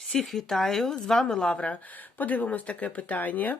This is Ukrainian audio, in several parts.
Всіх вітаю, з вами Лавра. Подивимось таке питання.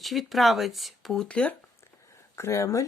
Чи відправить Путлер Кремль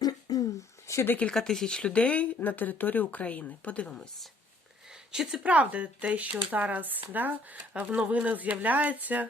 ще декілька тисяч людей на територію України? Подивимось. Чи це правда те, що зараз да, в новинах з'являється,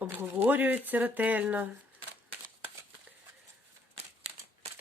обговорюється ретельно?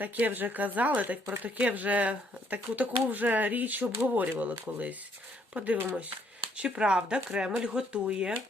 Таке вже казали, так про таке вже таку, таку вже річ обговорювали колись. Подивимось, чи правда Кремль готує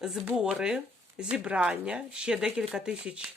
збори, зібрання ще декілька тисяч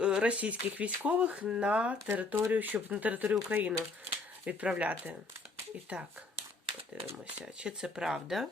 російських військових на територію, щоб на територію України відправляти. І так, подивимося, чи це правда,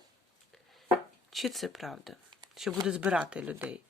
чи це правда, що буде збирати людей.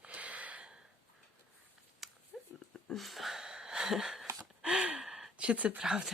Чи це правда?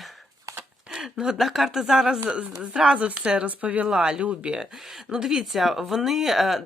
Ну, одна карта зараз зразу все розповіла, Любі. Ну, дивіться, вони, е,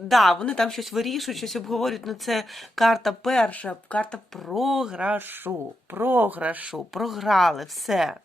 да, вони там щось вирішують, щось обговорюють. Ну, це карта перша, карта програшу, програшу, програли, все.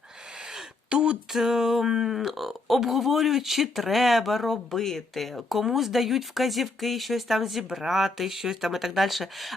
Тут ем, обговорюють, чи треба робити, комусь дають вказівки, щось там зібрати, щось там і так далі.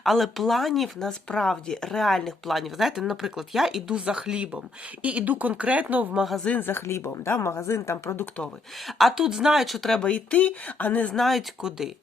Але планів насправді, реальних планів, знаєте, наприклад, я йду за хлібом і йду конкретно в магазин за хлібом, да, в магазин там продуктовий. А тут знають, що треба йти, а не знають куди.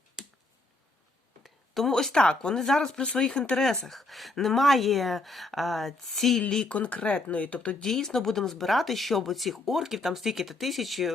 Тому ось так, вони зараз при своїх інтересах. Немає а, цілі конкретної. Тобто дійсно будемо збирати, щоб цих орків там стільки-то тисяч е,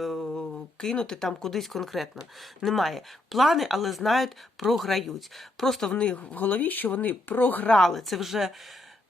кинути там кудись конкретно. Немає. Плани, але знають, програють. Просто в них в голові, що вони програли. Це вже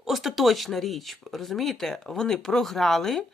остаточна річ. Розумієте? Вони програли.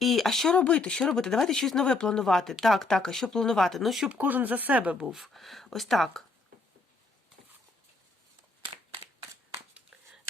І а що робити? Що робити? Давайте щось нове планувати. Так, так, а що планувати? Ну, щоб кожен за себе був. Ось так.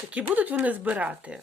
Такі будуть вони збирати?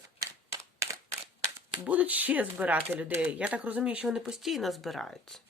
Будуть ще збирати людей. Я так розумію, що вони постійно збирають.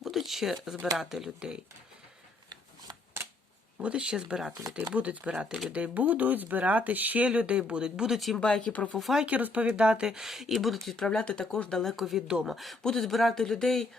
Будуть ще збирати людей. Будуть ще збирати людей, будуть збирати людей, будуть збирати ще людей будуть. Будуть їм байки про фуфайки розповідати і будуть відправляти також далеко від дому. Будуть збирати людей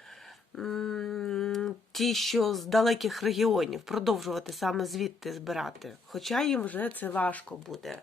ті, що з далеких регіонів, продовжувати саме звідти збирати. Хоча їм вже це важко буде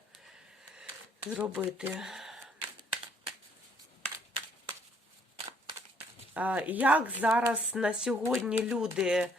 зробити. Як зараз на сьогодні люди е,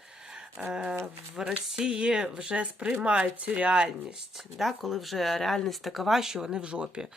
в Росії вже сприймають цю реальність, да, коли вже реальність такова, що вони в жопі?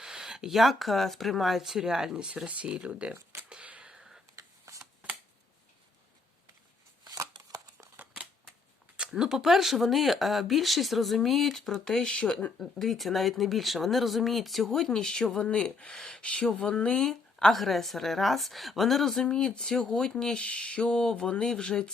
Як е, сприймають цю реальність в Росії люди? Ну, по-перше, вони е, більшість розуміють про те, що дивіться, навіть не більше. Вони розуміють сьогодні, що вони, що вони агресори. Раз вони розуміють сьогодні, що вони вже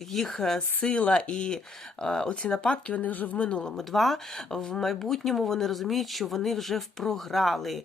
їх е, сила і е, оці нападки вони вже в минулому. Два в майбутньому вони розуміють, що вони вже програли.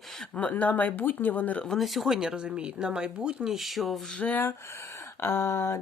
На майбутнє вони вони сьогодні розуміють на майбутнє, що вже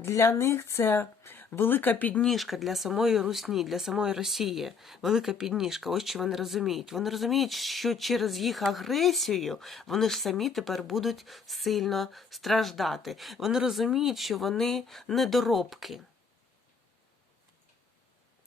для них це велика підніжка для самої Русні, для самої Росії. Велика підніжка. Ось що вони розуміють. Вони розуміють, що через їх агресію вони ж самі тепер будуть сильно страждати. Вони розуміють, що вони недоробки.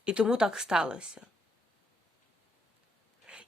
І тому так сталося.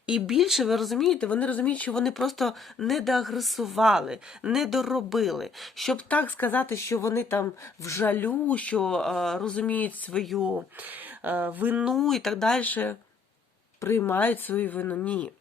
І більше ви розумієте, вони розуміють, що вони просто не доагресували, не. Щоб так сказати, що вони там в жалю, що е, розуміють свою е, вину і так далі, приймають свою вину. Ні.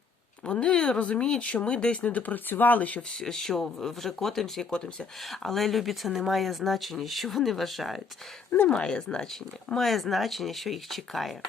Вони розуміють, що ми десь не допрацювали, що, що вже котимося і котимося. Але любі це не має значення, що вони вважають. Немає значення. Має значення, що їх чекає.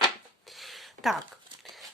Так.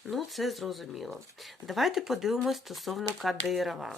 Ну, це зрозуміло. Давайте подивимось стосовно Кадирова.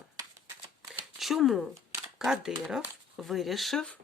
Чому Кадиров вирішив,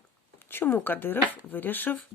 чому Кадиров вирішив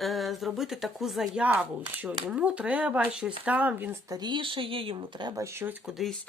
е, зробити таку заяву, що йому треба щось там, він старішає, йому треба щось кудись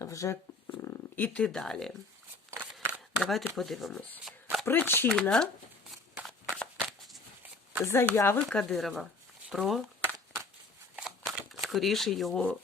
вже іти далі. Давайте подивимось. Причина заяви Кадирова про скоріше його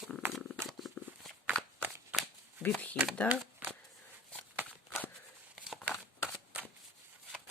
відхід. Да?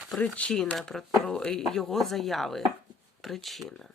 Причина про, про його заяви. Причина.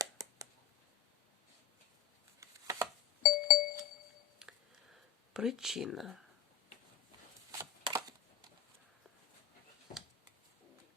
Причина.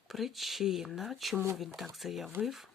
Причина, чому він так заявив?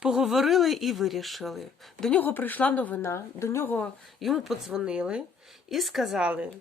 Поговорили і вирішили. До нього прийшла новина, до нього йому подзвонили і сказали,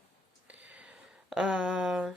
е,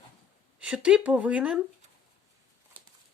що ти повинен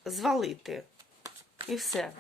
звалити. І все.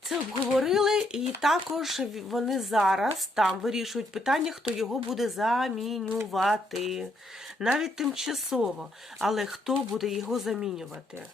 Це обговорили, і також вони зараз там вирішують питання, хто його буде замінювати. Навіть тимчасово. Але хто буде його замінювати?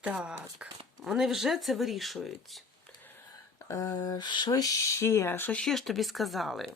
Так, вони вже це вирішують. Е, Що ще? Що ще ж тобі сказали?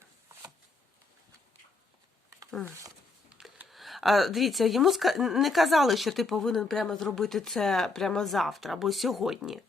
А, Дивіться, йому не казали, що ти повинен прямо зробити це прямо завтра або сьогодні.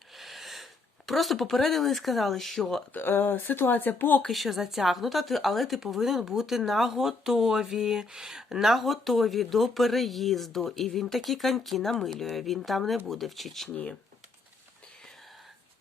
Просто попередили і сказали, що е, ситуація поки що затягнута, але ти повинен бути наготові, наготові до переїзду. І він такі коньки намилює, він там не буде в Чечні.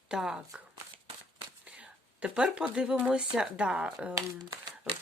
Так. Тепер подивимося, да, ем,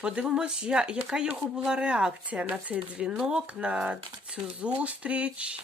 подивимось, я, яка його була реакція на цей дзвінок, на цю зустріч.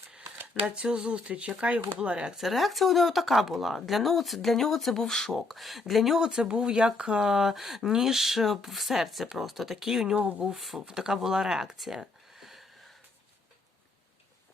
На цю зустріч, яка його була реакція? Реакція у нього така була. Для нього це, для нього це був шок. Для нього це був як е, ніж в серце просто. Такий у нього був, така була реакція.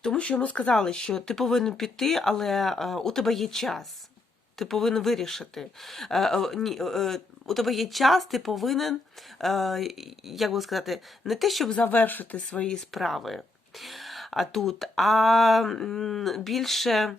Тому що йому сказали, що ти повинен піти, але е, у тебе є час. Ти повинен вирішити. Е, е, ні, е, у тебе є час, ти повинен, е, як би сказати, не те, щоб завершити свої справи тут, а більше.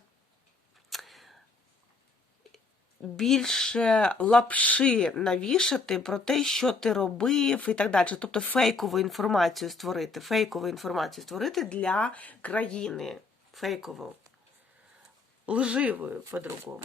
Більше лапши навішати про те, що ти робив, і так далі. Тобто фейкову інформацію створити, фейкову інформацію створити для країни. Фейкову. Лживою по-другому.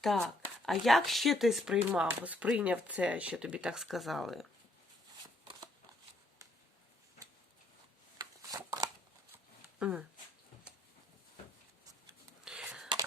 Так, а як ще ти сприймав, сприйняв це, що тобі так сказали?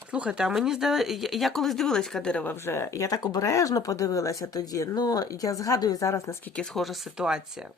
Слухайте, а мені здалося, я колись дивилась Кадирова вже. Я так обережно подивилася тоді. Ну, я згадую зараз, наскільки схожа ситуація.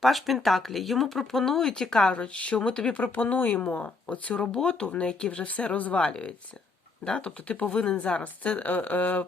Паш Пентаклі, йому пропонують і кажуть, що ми тобі пропонуємо оцю роботу, на якій вже все розвалюється. Да? Тобто ти повинен зараз це е, е,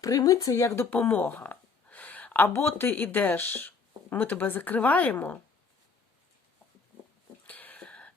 прийми це як допомога. Або ти йдеш, ми тебе закриваємо.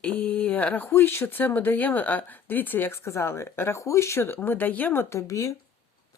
І рахуй, що це ми даємо. Дивіться, як сказали, рахуй, що ми даємо тобі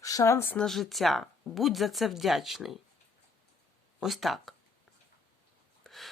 шанс на життя. Будь за це вдячний. Ось так.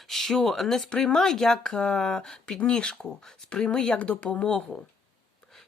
Що не сприймай як е, підніжку, сприйми як допомогу.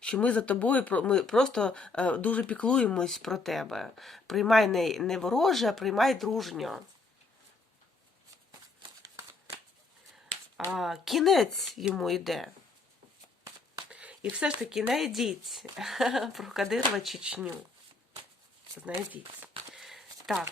Що ми за тобою ми просто е, дуже піклуємось про тебе. Приймай не вороже, а приймай дружньо. А, кінець йому йде. І все ж таки знайдіть про Кадирова Чечню. Знайдіть. Так.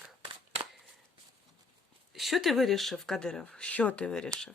Що ти вирішив, Кадиров? Що ти вирішив?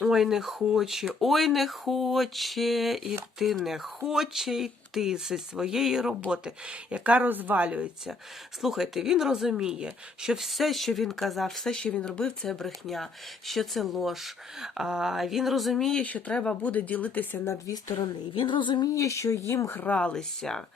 Ой, не хоче, ой, не хоче, і ти не хоче йти зі своєї роботи, яка розвалюється. Слухайте, він розуміє, що все, що він казав, все, що він робив, це брехня, що це лож. А, Він розуміє, що треба буде ділитися на дві сторони. Він розуміє, що їм гралися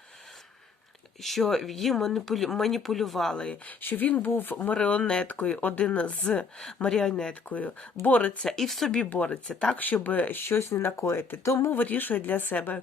що їм маніпулювали, що він був маріонеткою, один з маріонеткою, бореться і в собі бореться, так, щоб щось не накоїти. Тому вирішує для себе.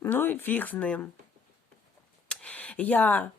Ну і фіг з ним. Я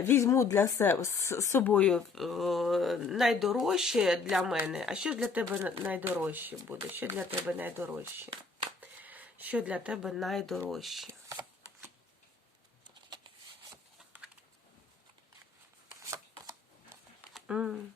візьму для себе з собою е, найдорожче для мене. А що для тебе найдорожче буде? Що для тебе найдорожче? Що для тебе найдорожче? М.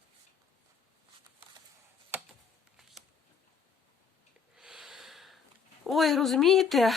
Ой, розумієте,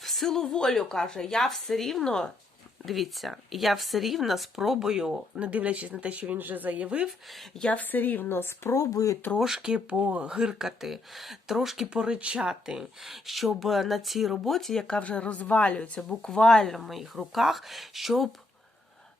в силу волю каже, я все рівно дивіться, я все рівно спробую, не дивлячись на те, що він вже заявив, я все рівно спробую трошки погиркати, трошки поричати, щоб на цій роботі, яка вже розвалюється буквально в моїх руках, щоб.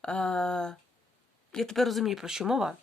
Е, я тепер розумію, про що мова,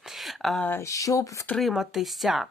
е, щоб втриматися.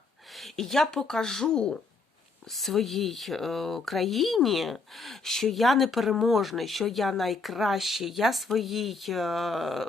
І я покажу своїй е, країні, що я непереможний, що я найкращий, я своїй е,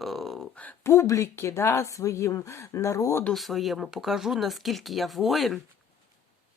публіки, да, своїм народу своєму покажу, наскільки я воїн,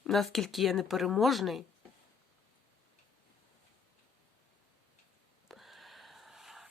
наскільки я непереможний.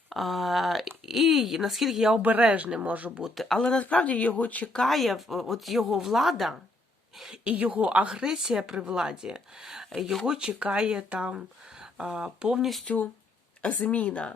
А, і наскільки я обережний можу бути. Але насправді його чекає от його влада і його агресія при владі, його чекає там повністю зміна.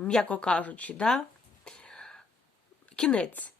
М'яко кажучи, да? кінець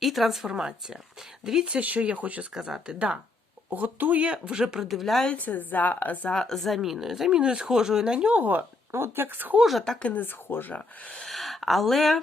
і трансформація. Дивіться, що я хочу сказати. Да, готує, вже придивляється за, за заміною. Заміною схожою на нього, от як схожа, так і не схожа. Але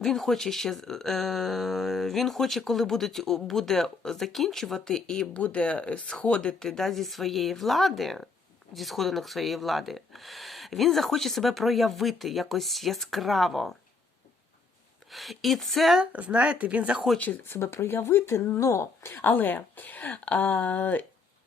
він хоче ще, е, він хоче, коли будуть, буде закінчувати і буде сходити да, зі своєї влади, зі сходинок своєї влади, він захоче себе проявити якось яскраво. І це, знаєте, він захоче себе проявити, но, але а,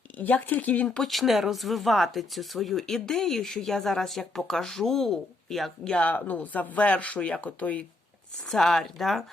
як тільки він почне розвивати цю свою ідею, що я зараз як покажу, як я ну, завершу, як отой цар, да,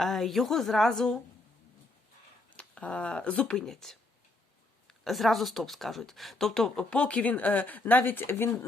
е, його зразу е, зупинять. Зразу стоп скажуть. Тобто, поки він е, навіть він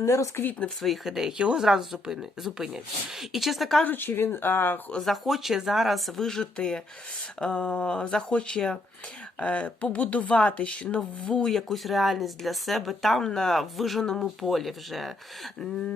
не розквітне в своїх ідеях, його зразу зупинять. І, чесно кажучи, він е, захоче зараз вижити, е, захоче побудувати нову якусь реальність для себе там на виженому полі вже,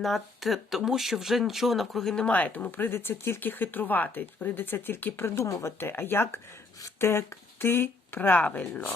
на те- тому що вже нічого навкруги немає, тому прийдеться тільки хитрувати, прийдеться тільки придумувати, а як втекти правильно.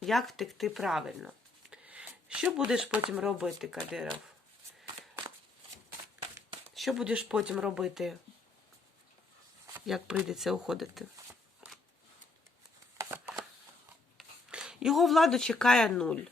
Як втекти правильно? Що будеш потім робити, Кадиров? Що будеш потім робити, як прийдеться уходити? Його владу чекає нуль.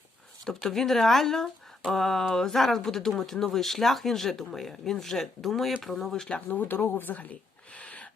Тобто він реально е, зараз буде думати новий шлях, він вже думає. Він вже думає про новий шлях, нову дорогу взагалі.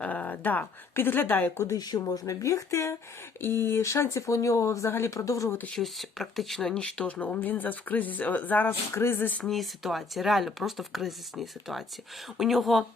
Е, да, підглядає, куди що можна бігти, і шансів у нього взагалі продовжувати щось практично нічтожно. Він зараз в кризі, зараз в кризисній ситуації, реально просто в кризисній ситуації. У нього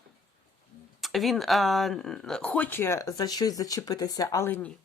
він а, хоче за щось зачепитися, але ні.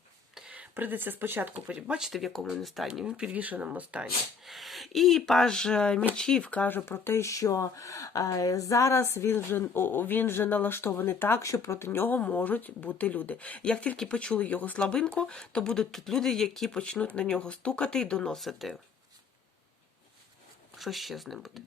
Прийдеться спочатку, бачите, в якому він стані? Він в підвішеному стані. І паж е, Мічів каже про те, що е, зараз він вже, він вже налаштований так, що проти нього можуть бути люди. Як тільки почули його слабинку, то будуть тут люди, які почнуть на нього стукати і доносити. Що ще з ним буде?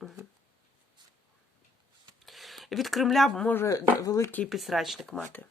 Угу. Від Кремля може великий підсрачник мати.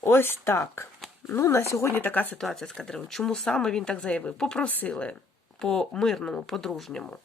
Ось так. Ну, на сьогодні така ситуація з кадровим. Чому саме він так заявив? Попросили по мирному, по-дружньому.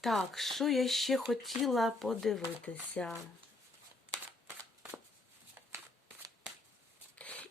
Так, що я ще хотіла подивитися?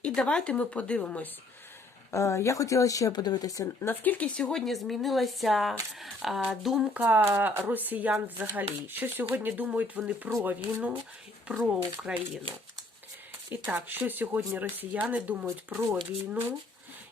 І давайте ми подивимось. Е, Я хотіла ще подивитися, наскільки сьогодні змінилася е, думка росіян взагалі. Що сьогодні думають вони про війну, про Україну. І так, що сьогодні росіяни думають про війну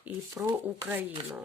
і про Україну?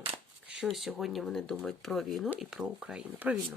Що сьогодні вони думають про війну і про Україну? Про війну.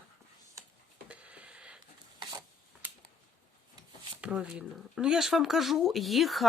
Про війну. Ну я ж вам кажу, їх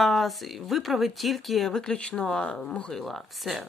виправить тільки виключно могила. Все.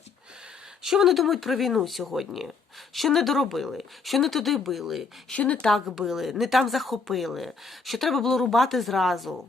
Що вони думають про війну сьогодні? Що не доробили, що не туди били, що не так били, не там захопили, що треба було рубати зразу.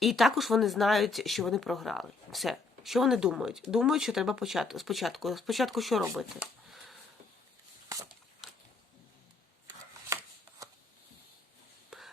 І також вони знають, що вони програли. Все. Що вони думають? Думають, що треба почати. Спочатку. Спочатку що робити?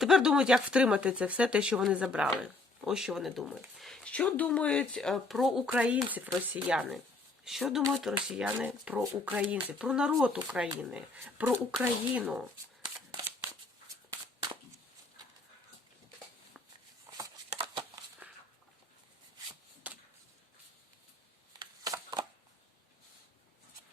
Тепер думають, як втримати це все, те, що вони забрали. Ось що вони думають. Що думають е, про українців росіяни? Що думають росіяни про українців, про народ України, про Україну?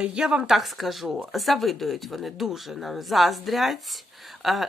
Я вам так скажу, завидують вони дуже нам заздрять,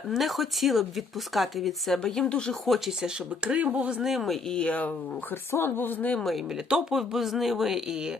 не хотіли б відпускати від себе. Їм дуже хочеться, щоб Крим був з ними, і е, Херсон був з ними, і Мелітополь був з ними, і,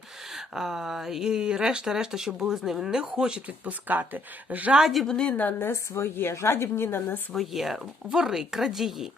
і решта, решта, щоб були з ними. Не хочуть відпускати. Жадібні на не своє, жадібні на не своє, вори, крадії.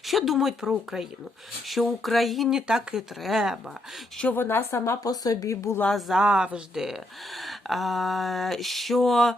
Що думають про Україну? Що Україні так і треба, що вона сама по собі була завжди, що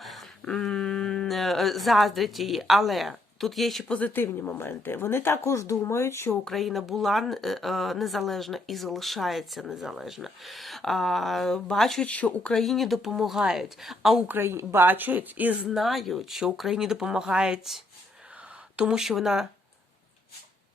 м, заздрять її, але. Тут є ще позитивні моменти. Вони також думають, що Україна була е, е, незалежна і залишається незалежна. Бачать, що Україні допомагають, а Україні бачать і знають, що Україні допомагають, тому що вона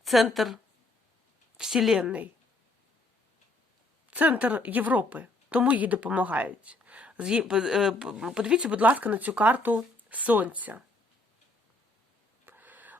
центр Вселенной, центр Європи, тому їй допомагають. З'ї- е, Подивіться, будь ласка, на цю карту сонця.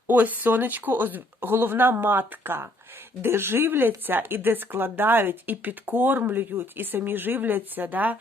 Ось сонечко, ось головна матка, де живляться і де складають, і підкормлюють, і самі живляться да,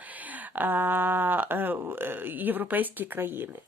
е, е, європейські країни.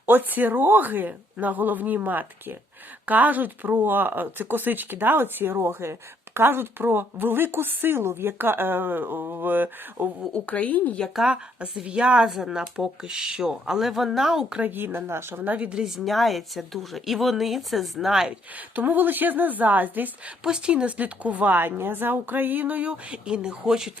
Оці роги на головній матці кажуть про е, це косички, да, оці роги, кажуть про велику силу в, яка, е, в, в Україні, яка зв'язана поки що. Але вона, Україна наша, вона відрізняється дуже. І вони це знають. Тому величезна заздрість, постійне слідкування за Україною і не хочуть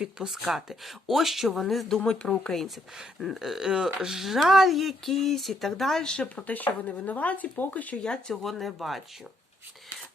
відпускати. Ось що вони думають про українців. Е, Жаль якийсь і так далі, про те, що вони винуваті, поки що я цього не бачу.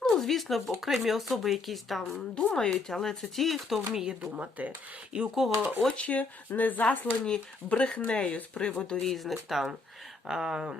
Ну, звісно, окремі особи якісь там думають, але це ті, хто вміє думати. І у кого очі не заслані брехнею з приводу різних там. А,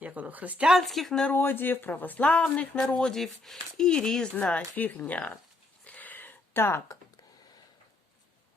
як воно, християнських народів, православних народів і різна фігня. Так.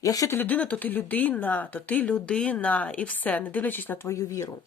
Якщо ти людина, то ти людина, то ти людина, і все, не дивлячись на твою віру.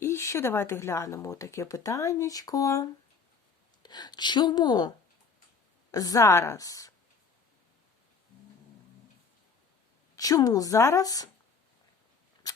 І ще давайте глянемо таке питаннячко. Чому зараз? Чому зараз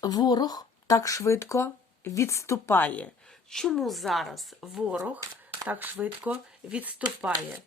ворог так швидко відступає? Чому зараз ворог так швидко відступає?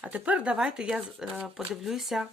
А тепер давайте я е, подивлюся.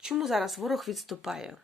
Чому зараз ворог відступає?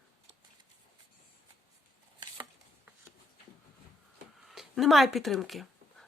Немає підтримки.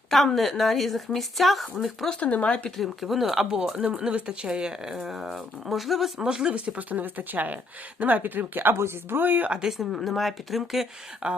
Там на різних місцях в них просто немає підтримки. Вони або не, не вистачає е, можливості, можливості просто не вистачає. Немає підтримки або зі зброєю, а десь немає підтримки,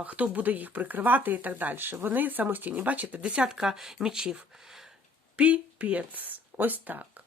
хто буде їх прикривати і так далі. Вони самостійні. Бачите, десятка мічів. Піпець. Ось так.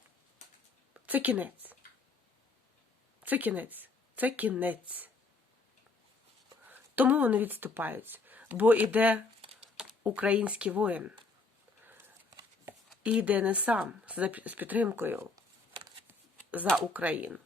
Це кінець. Це кінець. Це кінець. Тому вони відступають. Бо іде український воїн. І йде не сам з підтримкою за Україну.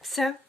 Все.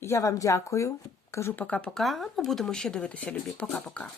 Я вам дякую. Кажу пока-пока. Ми будемо ще дивитися, любі. Пока-пока.